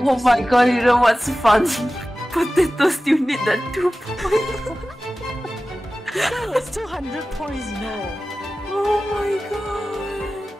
Oh my god, you know what's fun? Potato still need that two points. it's 200 points, no. Oh my god.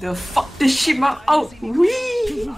The fuck this shit I'm out. Wee!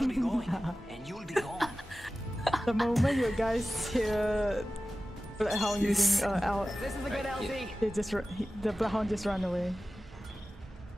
the moment you guys hear Bloodhound Yes. using uh, out, This is a good LZ. they just ru- he, the Bloodhound just ran away.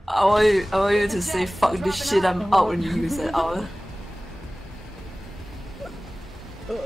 I want you, I want you to say fuck this shit I'm out when you use that hour.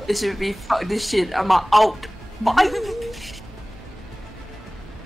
It should be fuck this shit I'm out. Bye!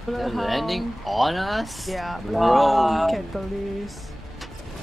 They're landing on us? Yeah, Bro. Bloodhound, Catalyst.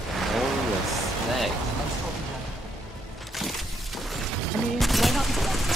No respect. I mean, why not?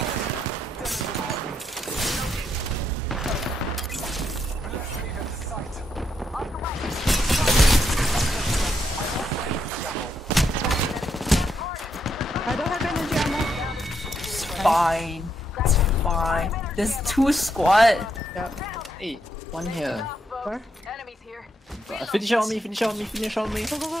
Fine. It's fine. There's two squad. Yep. Hey, one here. Where? Enemies here. Uh, Finish on me, finish on me, finish on me. Go, go, go.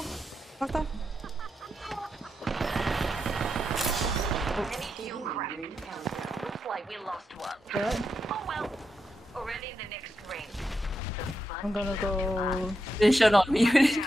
Fucked up. Enemy shield cracked. Looks like we lost one. What? Oh well. Already in the next ring. I'm gonna go. Finish on me.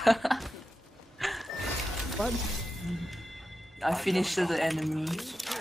What? I finished the enemy.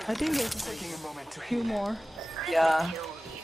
I think there's a few more. Yeah.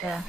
Yeah.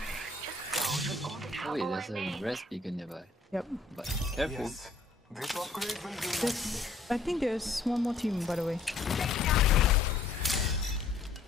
Oh wait, there's a res beacon nearby. Yep. But careful. Yes. This upgrade will do There's, I think there's one more team, by the way.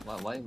Why? Why?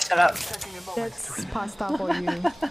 Shut up. taking a moment That's pasta for you.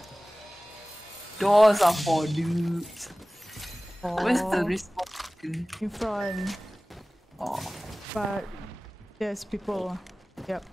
Doors are for dudes. Where's the Oh, respawn? in front, Oh. but there's people. Yep.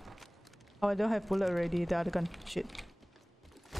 Oh, I don't have bullet already. The other gun. Shit.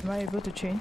Am I able to change?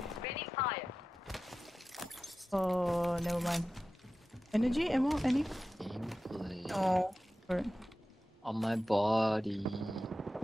Oh, never mind. Energy ammo? Any? Gameplay. No. Alright. On my body.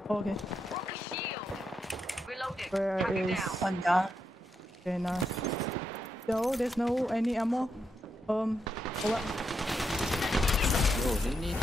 Oh, okay. Broke. Reloaded. Where Track it is- down. One down. Very nice. No, there's no any ammo. Um, oh, what? Bro, they need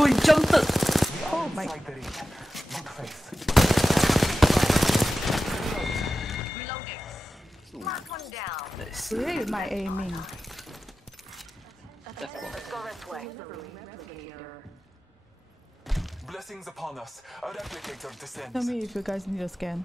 Who jumped it? Oh my. inside the ring. Good faith. Reloading. Last one down. My aiming? That's one. Let's go this way. Blessings upon us. A replicator descends. Tell me if you guys need a scan.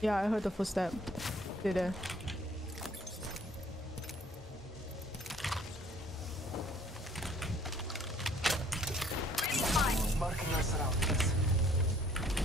Yeah, I heard the footstep. Stay there. Marking our surroundings. Down. Tango down. Corner. Broke the enemy shield. That's good. Squad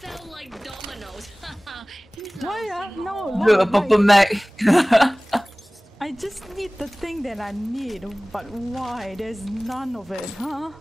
fell like dominoes. Why? Uh, no, Look, a no, purple mag. I just need the thing that I need, but why? There's none of it, huh?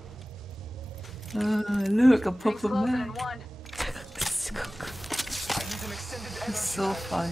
Uh, look, a Rings purple closing mag. one. I need an extended It's so fun.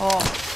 Oh.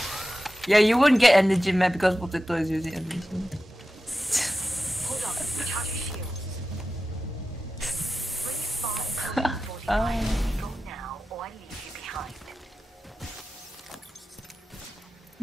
Yeah, you wouldn't get energy man, because Potato is using energy. oh.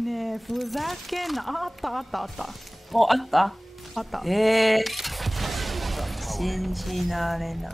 ねえ、ふざけんな。あったあったあった。お、あったあった。ええー。信じられない。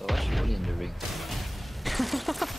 Oh, what's really in the ring?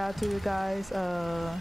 yeah, to you guys. Uh,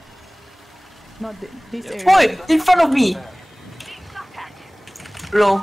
not thi- this area. Oi! In front of me! Being shot at. Low.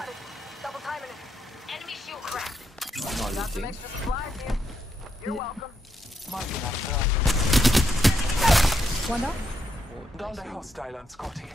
Double timing it. Enemy shield cracked. I'm not Got some looking. extra supplies here. You're welcome. Marking our surroundings. One down. Down the hostile on Scotty.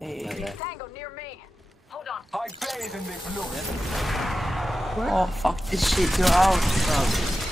Hey. Tango near me. Hold on. I bathe in their blood. Oh, fuck this shit, you're out. Southeast direction.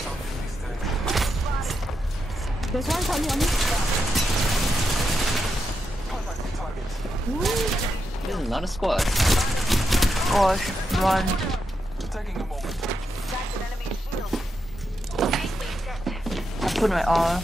There's one Charlie on me. The target. There's another squad. gosh, run. Taking a moment. I put my R.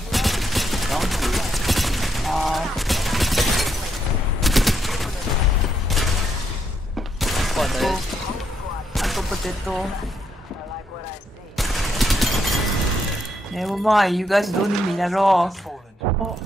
R. What the I put potato. Never mind, you guys don't need me at all. Oh,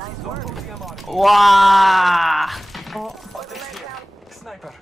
Wow. oh. Others here. Sniper.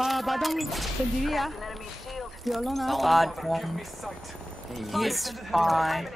Ah, Badang sendiri ya. You alone ah. Bad one. me. He's fine.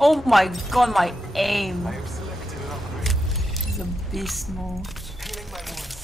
Oh my god, my aim I have selected an is abysmal. Healing my wounds.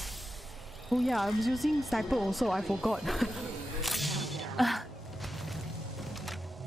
Oh yeah, I was using sniper also. I forgot.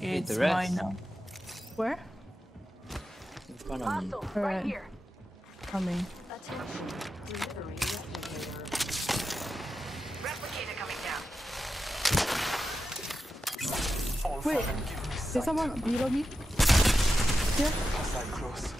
It's the rest. mine now. Where? In front of me. Alright. Coming. Replicator coming down. Wait. fallen, give me There's someone below me. Here. As I close.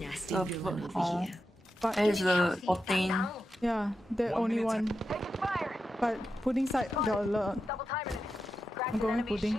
Nasty The villain foot- oh. here. But There's the 14. yeah, the One only minute. one. But pudding side the alert. I'm going to pudding.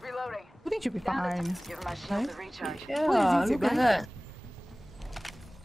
Reloading. Pudding should be fine. Give my shield Right? a recharge. Yeah, What is it, look at zip that.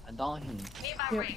I down him. Need my Yep. ring.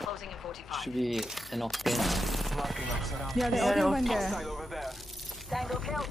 Closing in 45. Should be an octane. Marking us around. Yeah, they Yeah, already they'll- went there. Hostile over there. Tango killed.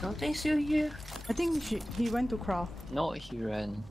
So they still here? I think she, he went to crawl. No, he ran.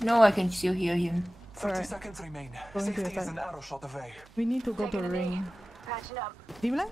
No, I can still hear him. 30 Alright. seconds remain. Going to Safety is an arrow shot away. We need to go to the ring. Patching up. Dimlan?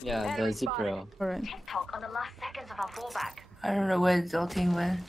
Yeah, the zip rail. Alright. TikTok on the last seconds of our fallback. I don't know where the thing went.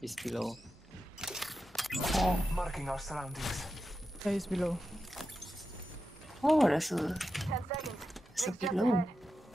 He's below. Oh, Marking our surroundings. There is below. oh, that's a 10 seconds. that's a Big step below. ahead.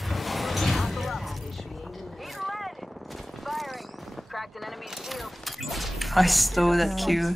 Hostile up. He's red. Firing. Cracked an enemy shield. I stole that kill.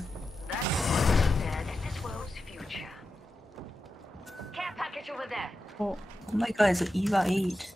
Care over there. Oh, Oh my god, it's an EVA 8.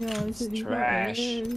yeah, it's a lever. trash. Eh,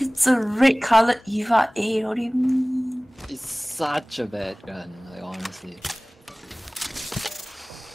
It's a red colored EVA 8. What do you mean? It's such a bad gun, like honestly.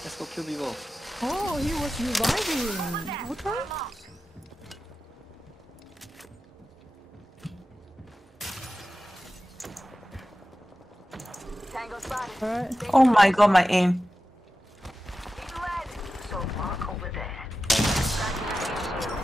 Let's go kill people. Oh, he was reviving. Okay. Tango spotted. Alright. Oh my god, my aim. He's red. So mark over there. Cracked an enemy shield.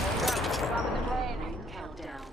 Heads up. Dropping the pain. Countdown.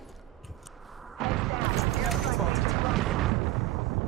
Heads down. Airstrike major close.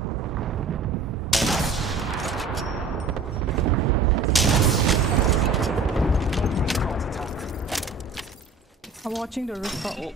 I'm watching the rooftop. Oh,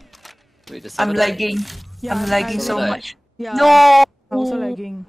wait, I'm server died. lagging. Yeah, I'm lagging so Sabotage. much. Yeah. No! I'm also lagging.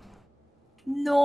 No!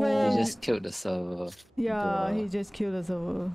Wait. He just killed the server. Yeah, Bruh. he just killed the server.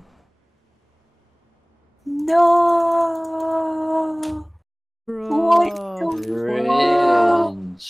No! Bro. What the- Cringe.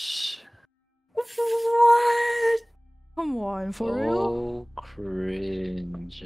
What? Come on, for real? Oh, cringe.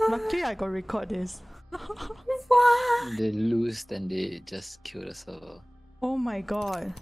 What? Lucky I got record this. What? They lose, then they just kill the server. Oh my god.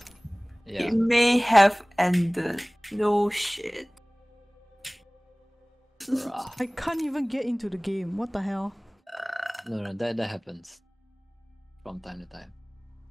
Yeah. It may have ended. No shit. bruh. I can't even get into the game. What the hell? No, no, that that happens from time to time.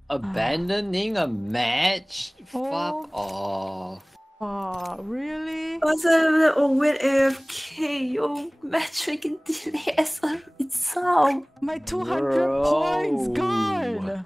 Abandoning a match? Oh. Fuck off. Ah, really? Was it oh wait AFK? Hey yo, matchmaking delay as a itself. My 200 points gone! Are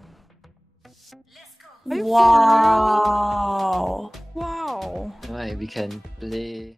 you for? Wow. Wow. Right, we can play